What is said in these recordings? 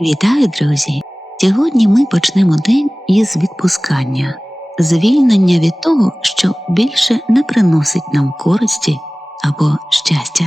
Вітаю, друзі! Сьогодні ми почнемо день із відпускання, звільнення від того, що більше не приносить нам користі або щастя.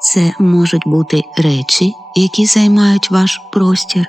Це можуть бути речі, які займають ваш простір,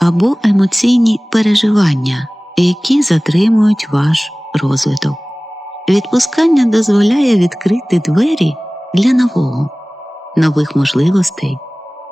або емоційні переживання, які затримують ваш розвиток. Відпускання дозволяє відкрити двері для нового, нових можливостей,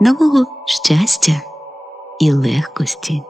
нового щастя і легкості.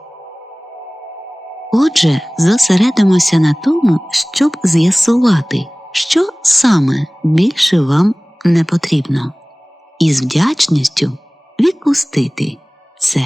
Отже, зосередимося на тому, щоб з'ясувати, що саме більше вам не потрібно, і з вдячністю відпустити це.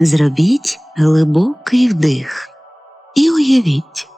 Зробіть глибокий вдих і уявіть,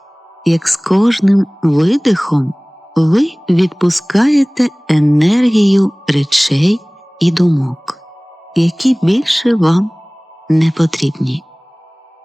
як з кожним видихом ви відпускаєте енергію речей і думок, які більше вам не потрібні.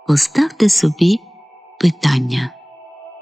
Поставте собі питання,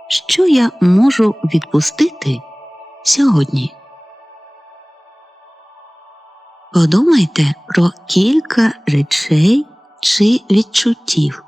що я можу відпустити сьогодні. Подумайте про кілька речей чи відчуттів,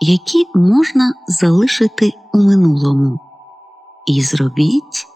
які можна залишити у минулому, і зробіть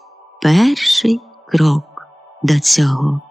перший крок до цього,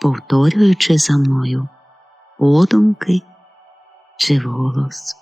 повторюючи за мною подумки чи вголос.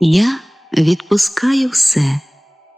Я відпускаю все,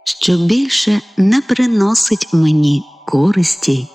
що більше не приносить мені користі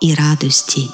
і радості.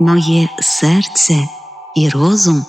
Моє серце і розум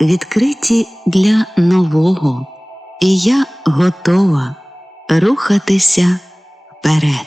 відкриті для нового, і я готова рухатися вперед.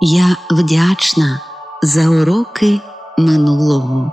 Я вдячна за уроки минулого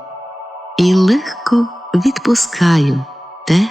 і легко відпускаю те,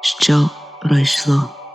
що пройшло.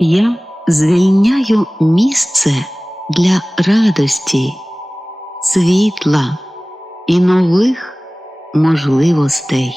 Я звільняю місце для радості, світла і нових можливостей.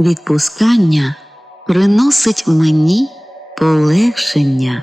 Відпускання приносить мені полегшення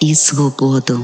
і свободу.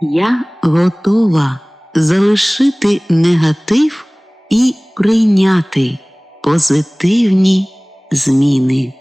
Я готова залишити негатив і прийняти позитивні зміни.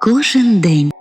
Кожен день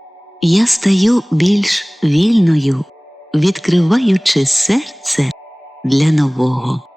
я стаю більш вільною, відкриваючи серце для нового.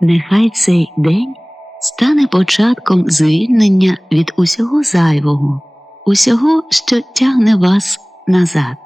Нехай цей день стане початком звільнення від усього зайвого, усього, що тягне вас назад.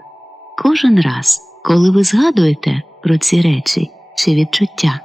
Кожен раз, коли ви згадуєте про ці речі чи відчуття,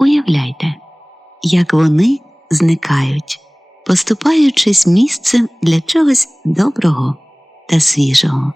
уявляйте, як вони зникають, поступаючись місцем для чогось доброго та свіжого.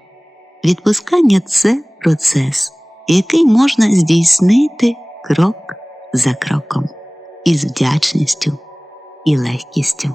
Відпускання це процес, який можна здійснити крок за кроком, із вдячністю і легкістю.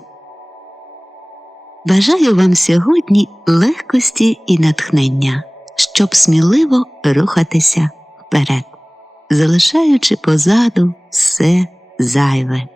Бажаю вам сьогодні легкості і натхнення, щоб сміливо рухатися вперед, залишаючи позаду все зайве.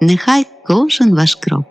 Нехай кожен ваш крок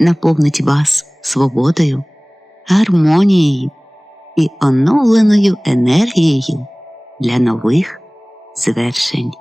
наповнить вас свободою, гармонією і оновленою енергією для нових звершень.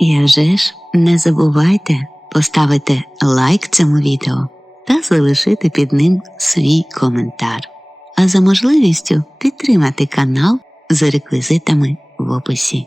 І вже ж не забувайте поставити лайк цьому відео та залишити під ним свій коментар. а за можливістю підтримати канал за реквізитами в описі.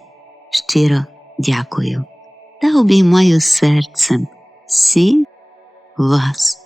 Щиро дякую та обіймаю серцем всіх вас.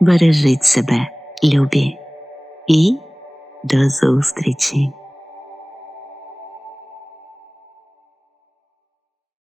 Бережіть себе, любі, і до зустрічі!